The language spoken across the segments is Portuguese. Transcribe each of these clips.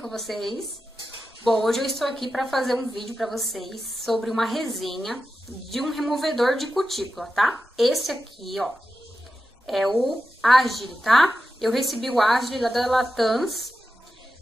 com vocês? Bom, hoje eu estou aqui para fazer um vídeo para vocês sobre uma resenha de um removedor de cutícula, tá? Esse aqui, ó, é o Agile, tá? Eu recebi o Agile lá da Latans.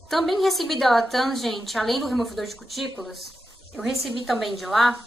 Também recebi da Latans, gente, além do removedor de cutículas, eu recebi também de lá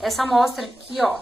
essa amostra aqui, ó.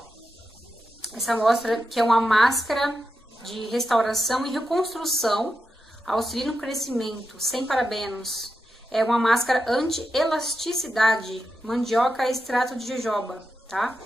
Essa amostra que é uma máscara de restauração e reconstrução auxilia no crescimento, sem parabenos. É uma máscara anti-elasticidade, mandioca extrato de jojoba, tá?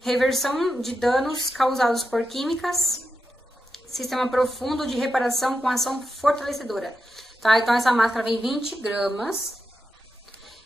Reversão de danos causados por químicas, sistema profundo de reparação com ação fortalecedora, tá? Então, essa máscara vem 20 gramas.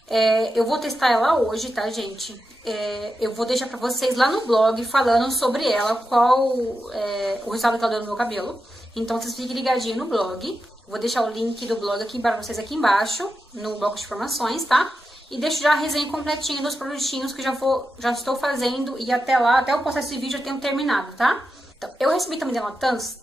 É, eu vou testar ela hoje, tá, gente? É, eu vou deixar pra vocês lá no blog falando sobre ela, qual é, o resultado que ela deu no meu cabelo. Então, vocês fiquem ligadinhos no blog. Vou deixar o link do blog aqui para vocês aqui embaixo, no bloco de informações, tá? E deixo já a resenha completinha dos produtinhos que já, vou, já estou fazendo e até lá, até eu postar esse vídeo, eu tenho terminado, tá? Então, eu recebi também da Latans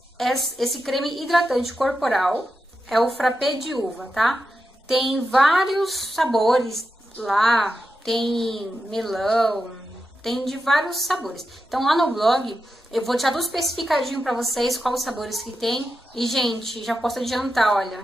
esse creme hidratante corporal, é o frappé de uva, tá? Tem vários sabores lá, tem melão, tem de vários sabores. Então lá no blog eu vou deixar tudo especificadinho pra vocês quais os sabores que tem. E gente, já posso adiantar, olha.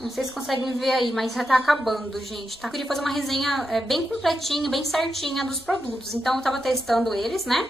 Não sei se conseguem ver aí, mas já tá acabando, gente. Tá? Eu queria fazer uma resenha é, bem completinha, bem certinha dos produtos. Então eu tava testando eles, né?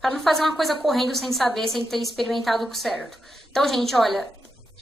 Pra não fazer uma coisa correndo sem saber, sem ter experimentado o certo. Então, gente, olha,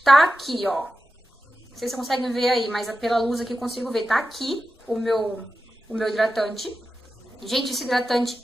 tá aqui, ó. Não sei se vocês conseguem ver aí, mas pela luz aqui eu consigo ver. Tá aqui o meu, o meu hidratante. Gente, esse hidratante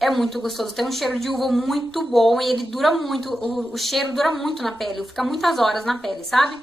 é muito gostoso. Tem um cheiro de uva muito bom e ele dura muito. O, o cheiro dura muito na pele. Fica muitas horas na pele, sabe?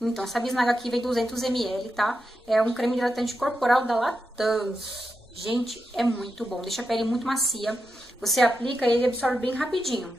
Então, essa bisnaga aqui vem 200ml, tá? É um creme hidratante corporal da Latans. Gente, é muito bom. Deixa a pele muito macia. Você aplica e ele absorve bem rapidinho.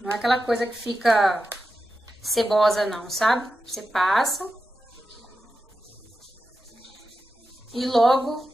Não é aquela coisa que fica cebosa, não, sabe? Você passa. E logo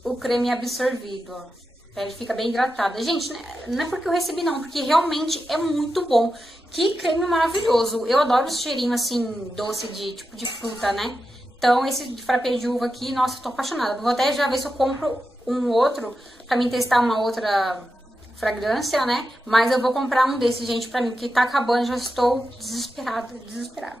o creme absorvido, ó. A pele fica bem hidratada. Gente, né, não é porque eu recebi não, porque realmente é muito bom. Que creme maravilhoso. Eu adoro esse cheirinho assim, doce de tipo de fruta, né? Então, esse de frappé de uva aqui, nossa, tô apaixonada. Vou até já ver se eu compro um outro pra mim testar uma outra fragrância, né? Mas eu vou comprar um desse, gente, pra mim, porque tá acabando, já estou desesperada, desesperada.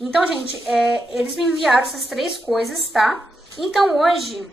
Então, gente, é, eles me enviaram essas três coisas, tá? Então, hoje,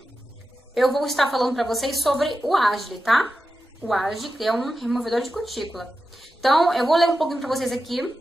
eu vou estar falando para vocês sobre o Agile, tá? O Agile é um removedor de cutícula. Então, eu vou ler um pouquinho para vocês aqui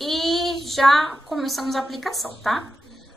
e já começamos a aplicação, tá?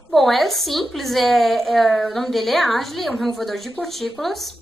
Bom, é simples, é, é o nome dele é Agile, é um removedor de cutículas,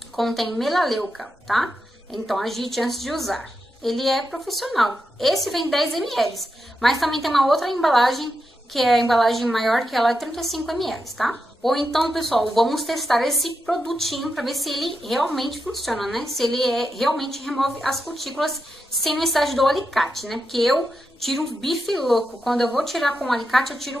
contém melaleuca, tá? Então, agite antes de usar. Ele é profissional. Esse vem 10 ml, mas também tem uma outra embalagem, que é a embalagem maior, que ela é 35 ml, tá? Ou então, pessoal, vamos testar esse produtinho para ver se ele realmente funciona, né? Se ele é, realmente remove as cutículas sem necessidade do alicate, né? Porque eu tiro um bife louco. Quando eu vou tirar com o alicate, eu tiro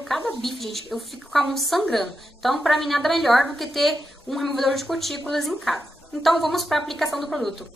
cada bife, gente. Eu fico com a mão sangrando. Então, para mim, nada melhor do que ter um removedor de cutículas em casa. Então, vamos para a aplicação do produto.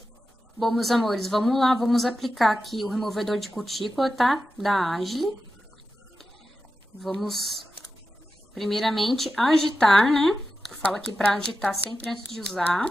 Bom, meus amores, vamos lá. Vamos aplicar aqui o removedor de cutícula, tá? Da Agile. Vamos Primeiramente, agitar, né? Fala aqui para agitar sempre antes de usar.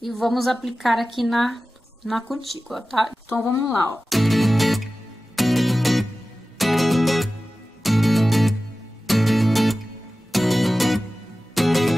E vamos aplicar aqui na, na cutícula, tá? Então, vamos lá, ó.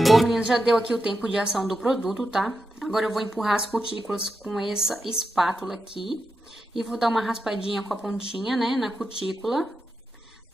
Bom, meninas, já deu aqui o tempo de ação do produto, tá? Agora eu vou empurrar as cutículas com essa espátula aqui. E vou dar uma raspadinha com a pontinha, né, na cutícula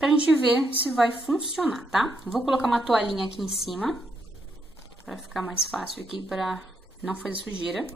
pra gente ver se vai funcionar, tá? Vou colocar uma toalhinha aqui em cima, pra ficar mais fácil aqui, pra não fazer sujeira.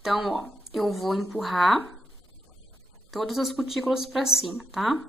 Então, ó, eu vou empurrar todas as cutículas pra cima, tá?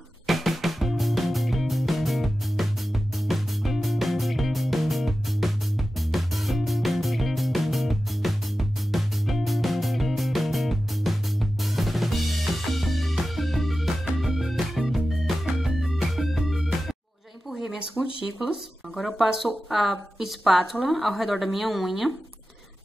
Minhas cutículas. Agora eu passo a espátula ao redor da minha unha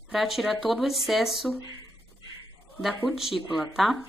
para tirar todo o excesso da cutícula, tá?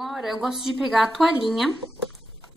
Agora, eu gosto de pegar a toalhinha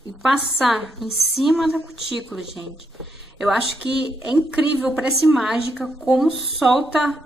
e passar em cima da cutícula, gente. Eu acho que é incrível, parece mágica, como solta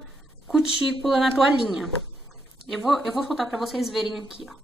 cutícula na toalhinha. Eu vou, eu vou soltar pra vocês verem aqui, ó.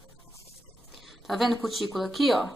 Tá vendo cutícula aqui, ó?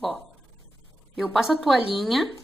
Ó. Eu passo a toalhinha,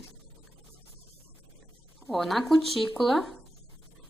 ó, na cutícula.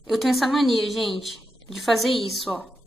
Eu tenho essa mania, gente, de fazer isso, ó.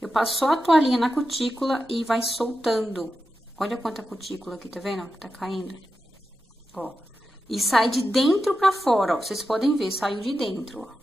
Eu passo a toalhinha na cutícula e vai soltando. Olha quanta cutícula aqui, tá vendo? Tá caindo. Ó. E sai de dentro pra fora, ó. Vocês podem ver, saiu de dentro, ó.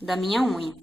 Da minha unha.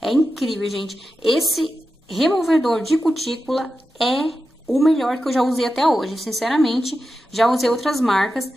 É incrível, gente. Esse removedor de cutícula é o melhor que eu já usei até hoje. Sinceramente, já usei outras marcas.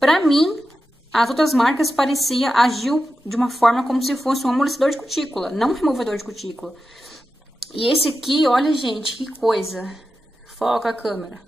Pra mim, as outras marcas parecia agiu de uma forma como se fosse um amolecedor de cutícula, não um removedor de cutícula. E esse aqui, olha, gente, que coisa. Foca a câmera.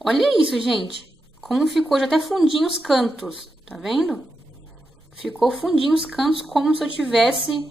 Olha isso, gente. Como ficou, já até fundinho os cantos, tá vendo? Ficou fundinho os cantos como se eu tivesse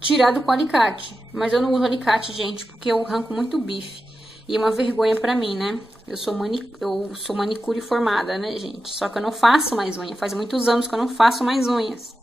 tirado com alicate. Mas eu não uso alicate, gente, porque eu arranco muito bife. E é uma vergonha pra mim, né? Eu sou, mani eu sou manicure formada, né, gente? Só que eu não faço mais unha. Faz muitos anos que eu não faço mais unhas.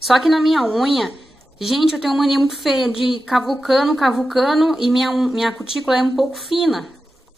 Só que na minha unha, gente, eu tenho uma mania muito feia de cavucando, cavucando. E minha, minha cutícula é um pouco fina.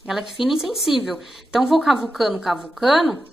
Ela é fina e sensível. Então, vou cavucando, cavucando.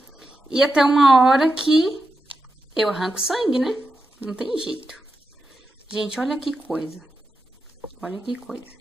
E até uma hora que eu arranco sangue, né? Não tem jeito. Gente, olha que coisa. Olha que coisa.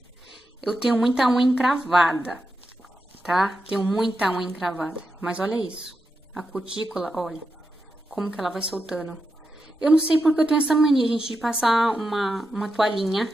Eu tenho muita unha encravada, tá? Tenho muita unha encravada. Mas olha isso. A cutícula, olha. Como que ela vai soltando. Eu não sei porque eu tenho essa mania, gente, de passar uma, uma toalhinha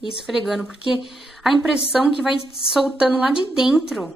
e esfregando. Porque a impressão que vai soltando lá de dentro.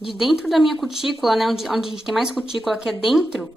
De dentro da minha cutícula, né? Onde, onde a gente tem mais cutícula, que é dentro.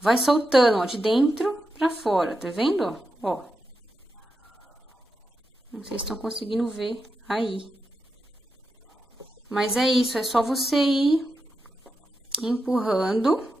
Vai soltando, ó. De dentro pra fora, tá vendo? Ó. Não sei se estão conseguindo ver aí. Mas é isso, é só você ir empurrando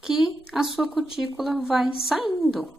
que a sua cutícula vai saindo.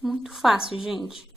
Muito fácil, gente.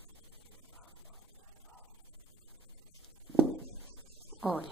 Olha.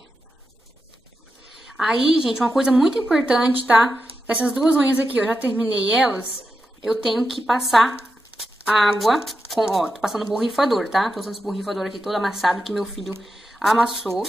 Aí, gente, uma coisa muito importante, tá? Essas duas unhas aqui, eu já terminei elas. Eu tenho que passar água com, ó, tô passando borrifador, tá? Tô usando esse borrifador aqui todo amassado que meu filho amassou.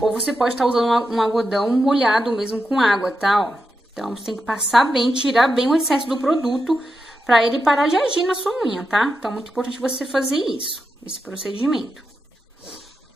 Ou você pode estar tá usando um algodão molhado mesmo com água, tá? Ó. Então, você tem que passar bem, tirar bem o excesso do produto para ele parar de agir na sua unha, tá? Então, é muito importante você fazer isso, esse procedimento.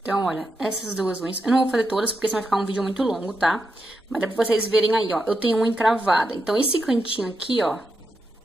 Então, olha, essas duas unhas, eu não vou fazer todas, porque senão vai ficar um vídeo muito longo, tá? Mas dá pra vocês verem aí, ó, eu tenho uma encravada. Então, esse cantinho aqui, ó,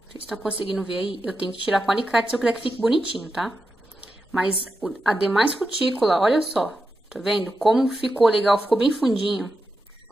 vocês estão conseguindo ver aí? Eu tenho que tirar com alicate se eu quiser que fique bonitinho, tá? Mas a demais cutícula, olha só. Tá vendo? Como ficou legal, ficou bem fundinho.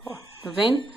Ó, tá vendo?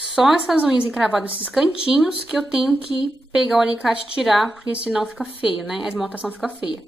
Só essas unhas encravadas, esses cantinhos, que eu tenho que pegar o alicate e tirar, porque senão fica feio, né? A esmaltação fica feia.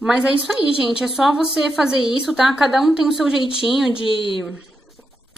Mas é isso aí, gente. É só você fazer isso, tá? Cada um tem o seu jeitinho de,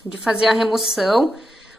de fazer a remoção.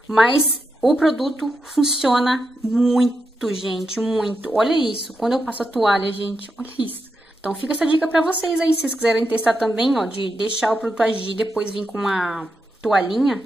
Mas o produto funciona muito gente, muito. Olha isso, quando eu passo a toalha, gente, olha isso. Então, fica essa dica pra vocês aí, se vocês quiserem testar também, ó, de deixar o produto agir depois vir com uma toalhinha.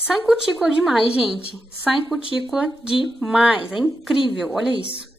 Sai cutícula demais, gente. Sai cutícula demais. É incrível, olha isso.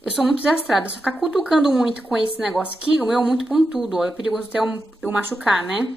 Eu sou muito desastrada, se eu ficar cutucando muito com esse negócio aqui, o meu é muito pontudo, ó. É perigoso até eu, machucar, né?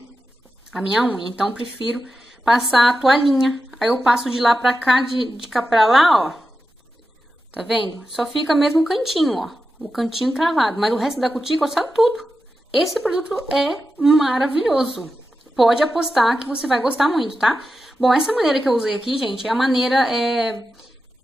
A minha unha. Então, eu prefiro passar a toalhinha. Aí eu passo de lá pra cá, de, de cá pra lá, ó. Tá vendo? Só fica mesmo o cantinho, ó. O cantinho cravado. Mas o resto da cutícula saiu tudo. Esse produto é maravilhoso. Pode apostar que você vai gostar muito, tá? Bom, essa maneira que eu usei aqui, gente, é a maneira é,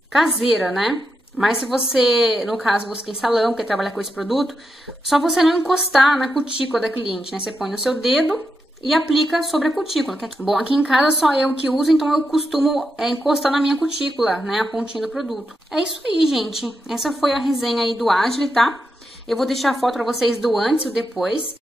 caseira, né? Mas se você, no caso, você tem salão, quer trabalhar com esse produto, só você não encostar na cutícula da cliente, né? Você põe no seu dedo e aplica sobre a cutícula. Bom, aqui em casa só eu que uso, então eu costumo é, encostar na minha cutícula, né, a pontinha do produto. É isso aí, gente. Essa foi a resenha aí do Agile, tá? Eu vou deixar a foto pra vocês do antes e o depois.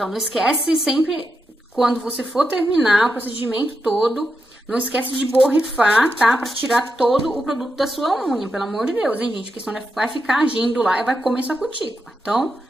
Então, não esquece sempre, quando você for terminar o procedimento todo, Não esquece de borrifar, tá? Pra tirar todo o produto da sua unha, pelo amor de Deus, hein, gente? Porque senão vai ficar agindo lá e vai comer sua cutícula. Então,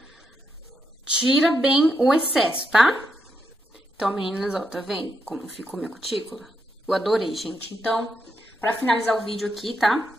tira bem o excesso, tá? Então, meninas, ó, tá vendo como ficou minha cutícula? Eu adorei, gente. Então, pra finalizar o vídeo aqui, tá?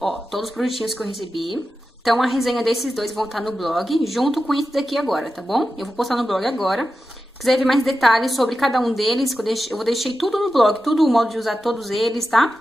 Ó, todos os produtinhos que eu recebi. Então, a resenha desses dois vão estar no blog, junto com isso daqui agora, tá bom? Eu vou postar no blog agora. Se quiser ver mais detalhes sobre cada um deles, eu, deixei, eu deixei tudo no blog, tudo o modo de usar todos eles, tá?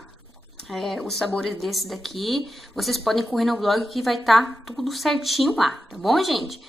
É, os sabores desse daqui, vocês podem correr no blog que vai estar tá tudo certinho lá, tá bom, gente?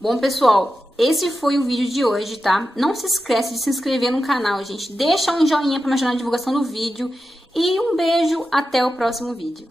Bom, pessoal, esse foi o vídeo de hoje, tá? Não se esquece de se inscrever no canal, gente. Deixa um joinha para me ajudar na divulgação do vídeo. E um beijo, até o próximo vídeo.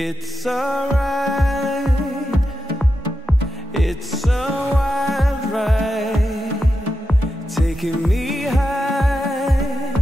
It's alright, it's a wild ride, taking me high,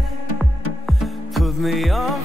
put me on